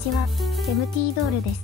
ちは、フェムティードールです。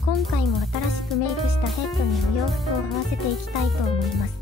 今回も新しくメイクしたヘッドにお洋服を合わせていきたいと思います。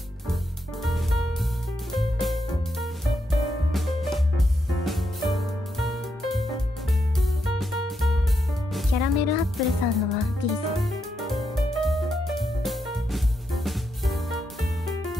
キャラメルアップルさんのワンピース。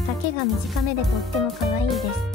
丈が短めでとっても可愛いです。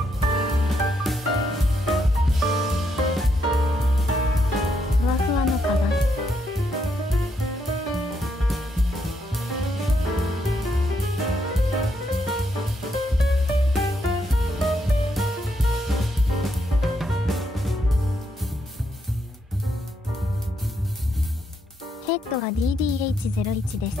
ドは DDH01 です。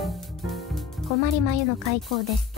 困り眉の開口です。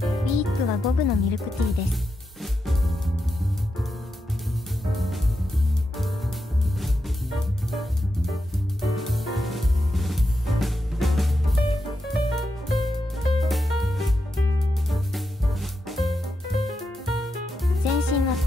ウィークはボブのミルクティーです。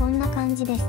こんな感じです。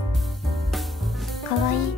かわいい。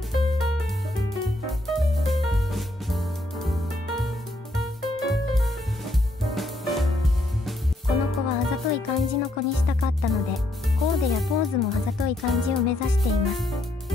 この子はあざとい感じの子にしたかったのでコーデやポーズもあざとい感じを目指しています。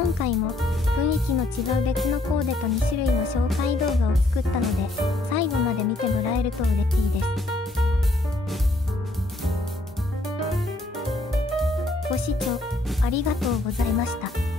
今回も雰囲気の違う別のコーデと2種類の紹介動画を作ったので最後まで見てもらえると嬉しいですご視聴ありがとうございました。